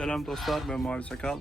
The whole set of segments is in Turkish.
Selam dostlar ben Mavi Sakal.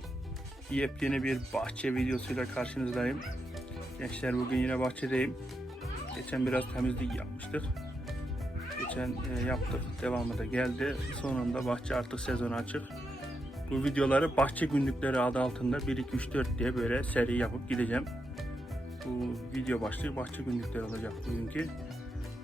Yepyeni bir bahçe videosuyla karşınızdayım. Gençler bugün yine bahçedeyim. Geçen biraz temizlik yapmıştık. Geçen e, yaptık. Devamı da geldi. Sonunda bahçe artık sezonu açık. Bu videoları bahçe günlükleri adı altında 1 2 3 4 diye böyle seri yapıp gideceğim. Bu video başlığı bahçe günlükleri olacak bugünkü.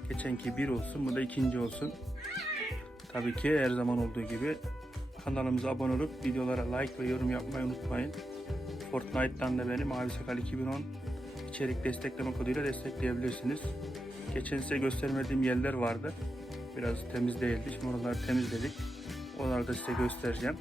Geçenki bir olsun, bu da ikinci olsun. Tabii ki her zaman olduğu gibi kanalımıza abone olup videolara like ve yorum yapmayı unutmayın. Fortnite'tan da beni Mavi Sakal 2010 içerik destekleme koduyla destekleyebilirsiniz. Geçen size göstermediğim yerler vardı. Biraz temiz değildi. Şimdi oraları temizledik. Onları da size göstereceğim.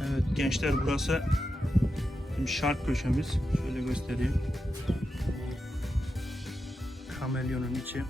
Evet gençler burası bizim şark köşemiz. Şöyle göstereyim. Kamelyonun içi.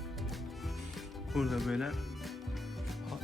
Burada böyle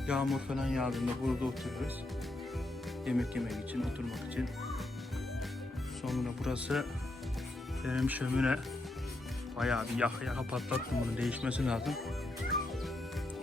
yağmur falan yağdığında burada oturuyoruz. Yemek yemek için, oturmak için. Sonra burası benim şömine. Bayağı bir yaka yaka patlattım bunu değişmesi lazım.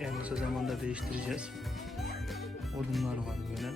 En kısa zamanda değiştireceğiz. Odunlar var böyle.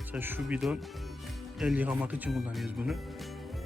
Mesela şu bidon el yıkamak için kullanıyoruz bunu.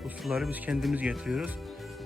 Bu suları biz kendimiz getiriyoruz.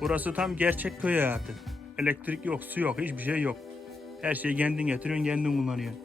Burası tam gerçek köy hayatı. Elektrik yok, su yok, hiçbir şey yok. Her şeyi kendin getiriyorsun, kendin kullanıyorsun.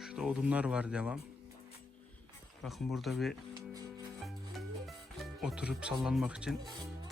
Şurada odunlar var devam. Bakın burada bir oturup sallanmak için.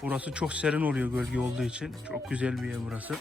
Burası çok serin oluyor gölge olduğu için. Çok güzel bir yer burası.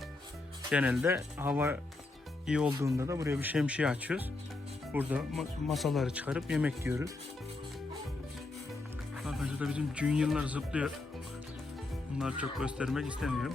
Genelde hava iyi olduğunda da buraya bir şemsiye açıyoruz. Burada ma- masaları çıkarıp yemek yiyoruz. Bakın şurada bizim juniorlar zıplıyor. Bunları çok göstermek istemiyorum.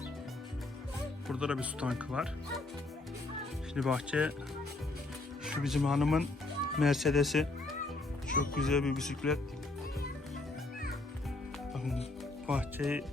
Burada da bir su tankı var. Şimdi bahçe şu bizim hanımın Mercedes'i. Çok güzel bir bisiklet. Bakın bahçeyi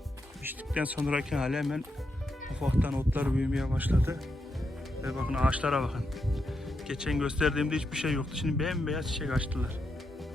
biçtikten sonraki hali hemen ufaktan otlar büyümeye başladı. Ve bakın ağaçlara bakın. Geçen gösterdiğimde hiçbir şey yoktu. Şimdi bembeyaz çiçek açtılar.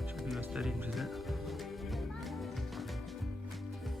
Şöyle göstereyim size.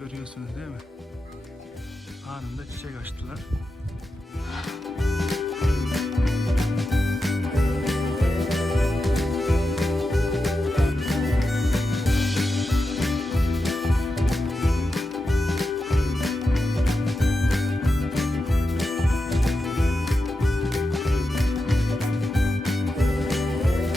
Görüyorsunuz değil mi? Anında çiçek açtılar.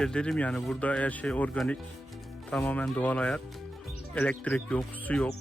Gençler dedim yani burada her şey organik. Tamamen doğal hayat. Elektrik yok, su yok.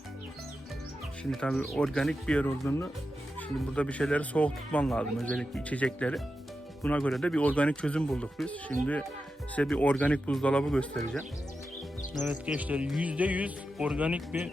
Şimdi tabii organik bir yer olduğunu şimdi burada bir şeyleri soğuk tutman lazım özellikle içecekleri. Buna göre de bir organik çözüm bulduk biz. Şimdi size bir organik buzdolabı göstereceğim. Evet gençler %100 organik bir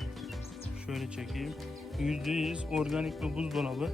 şöyle çekeyim. %100 organik bir buzdolabı.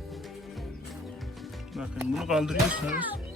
Bakın bunu kaldırıyorsunuz.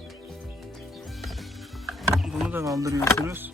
Bunu da kaldırıyorsunuz.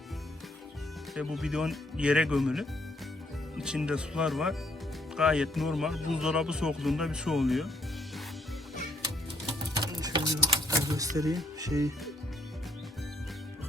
Ve bu bidon yere gömülü. İçinde sular var. Gayet normal. Buzdolabı soğukluğunda bir su oluyor. Şöyle göstereyim. Şey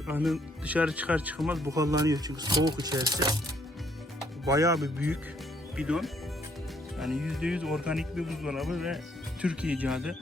Hani dışarı çıkar çıkmaz buharlanıyor çünkü soğuk içerisi. Bayağı bir büyük bidon. Yani %100 organik bir buzdolabı ve Türkiye icadı.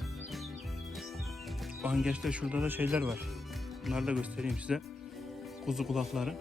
Bakın gençler şurada da şeyler var. Bunları da göstereyim size. Kuzu kulakları.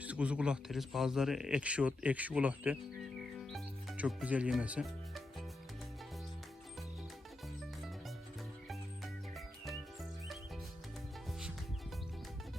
Biz kuzu kulak deriz. Bazıları ekşi ot, ekşi kulak der. Çok güzel yemesi.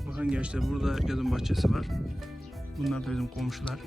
Bakın gençler burada herkesin bahçesi var. Bunlar da bizim komşular.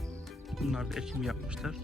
Bunlar da ekim yapmışlar.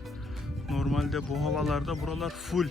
Normalde bu havalarda buralar full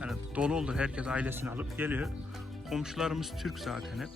yani dolu olur. Herkes ailesini alıp geliyor. Komşularımız Türk zaten hep.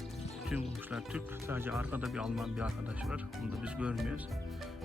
Bütün komşular Türk. Sadece arkada bir Alman bir arkadaş var. Onu da biz görmüyoruz.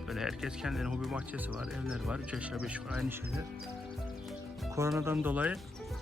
Böyle herkes kendine hobi bahçesi var, evler var, 3 aşağı 5 yukarı aynı şeyler. Koronadan dolayı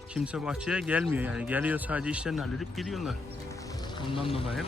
kimse bahçeye gelmiyor yani. Geliyor sadece işlerini halledip gidiyorlar. Ondan dolayı.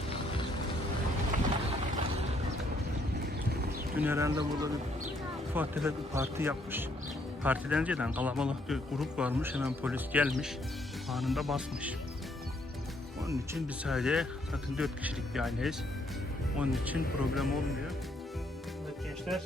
Dün herhalde burada bir ufak tefek bir parti yapmış. Partiden önceden kalabalık bir grup varmış. Hemen polis gelmiş. Anında basmış. Onun için biz sadece zaten 4 kişilik bir aileyiz. Onun için problem olmuyor. Evet gençler.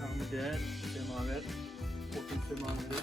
Namı değer, semaver, okul semaveri.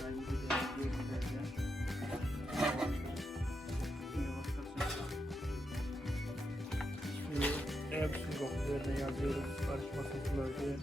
Çayımızı değerliyor güzelce. Suyu ev su üzerine yazıyoruz. Karışmasın sular diye.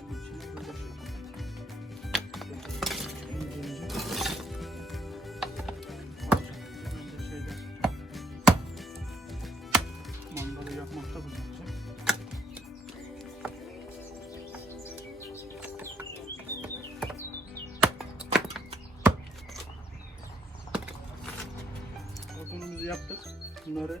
Bunları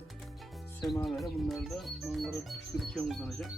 semavere, bunları da mangala pişirirken kullanacak.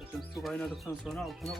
Zaten su kaynadıktan sonra altına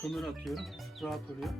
kömür atıyorum. Rahat oluyor.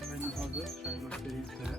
Çayını hazır. Çay göstereyim şöyle.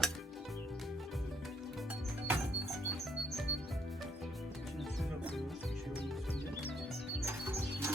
İçine su yapıyoruz. Bir şey olmasın diye.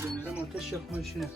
Şimdi dönelim ateş yakma işine.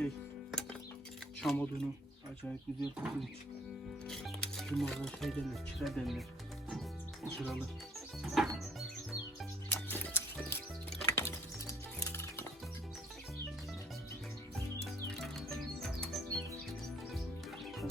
Şey çam odunu acayip güzel kokuyor. Bizim orada şey derler, çıra derler. Çıralı.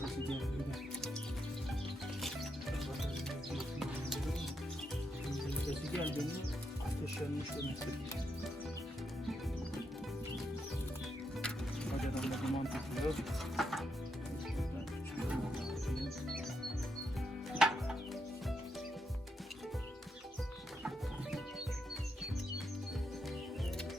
Sesi geldi de. Sesi geldi mi ateş yanmış demektir.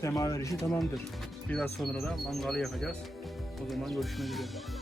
Semaver işi tamamdır. Biraz sonra da mangalı yakacağız. O zaman görüşmek üzere.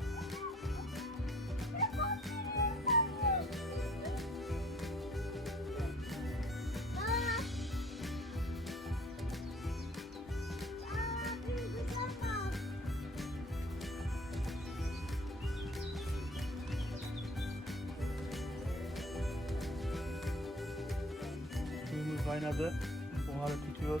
Buharı tutuyor.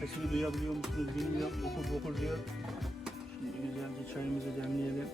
Sesini duyabiliyor musunuz bilmiyorum. Bokur bokur diyor. Şimdi güzelce çayımızı demleyelim.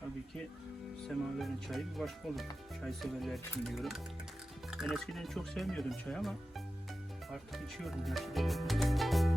Tabii ki semaverin çayı bir başka olur. Çay severler için diyorum. Ben eskiden çok sevmiyordum çay ama artık içiyorum gerçekten.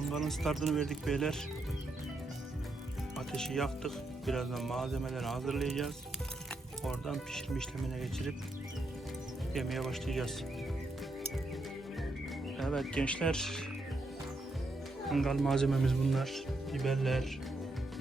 Mangalın startını verdik beyler. Ateşi yaktık. Birazdan malzemeleri hazırlayacağız. Oradan pişirme işlemine geçirip yemeye başlayacağız. Evet gençler. Mangal malzememiz bunlar. Biberler,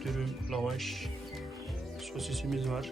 dürüm, lavaş, sosisimiz var.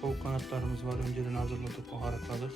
Tavuk kanatlarımız var. Önceden hazırladık, baharatladık.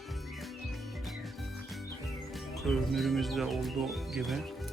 Kömürümüz de olduğu gibi.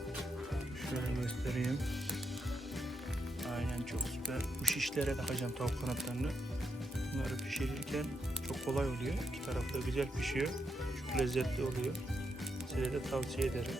Şöyle göstereyim. Aynen çok süper. Bu şişlere takacağım tavuk kanatlarını. Bunları pişirirken çok kolay oluyor. İki tarafta güzel pişiyor. Çok lezzetli oluyor. Size de tavsiye ederim.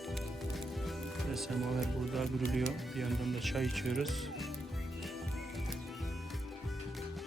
Ve semaver burada gürülüyor. Bir yandan da çay içiyoruz.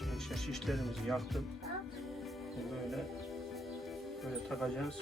Gençler şişlerimizi yaktım. Böyle böyle takacağız.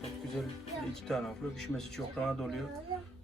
Çok güzel iki taraflı. Pişmesi çok rahat oluyor.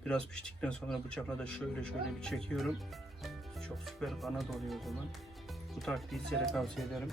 Biraz piştikten sonra bıçakla da şöyle şöyle bir çekiyorum. Çok süper kanat oluyor o zaman. Bu taktiği size tavsiye ederim.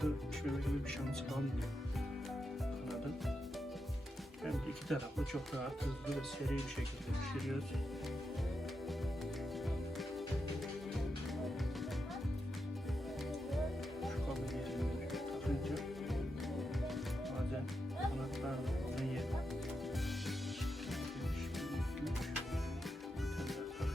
Şöyle gibi bir şansı kalmıyor. Kanadın. Hem iki taraflı çok rahat, hızlı ve seri bir şekilde pişiriyoruz.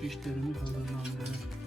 Şişlerimiz hazırlandı.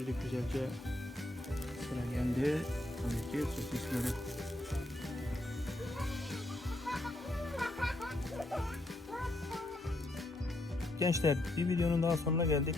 Pişirdik güzelce. Sıra. Tabii ki sosisleri. Gençler bir videonun daha sonuna geldik.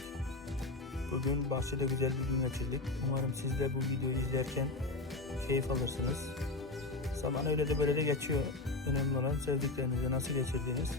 Bugün bahçede güzel bir gün geçirdik. Umarım siz de bu videoyu izlerken keyif alırsınız. Zaman öyle de böyle de geçiyor. Önemli olan sevdiklerinizle nasıl geçirdiğiniz.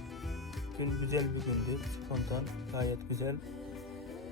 Gün güzel bir gündü. Spontan, gayet güzel.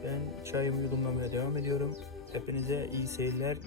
Ben çayımı yudumlamaya devam ediyorum. Hepinize iyi seyirler.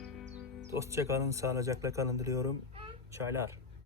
Dostça kalın, sağlıcakla kalın diliyorum. Çaylar.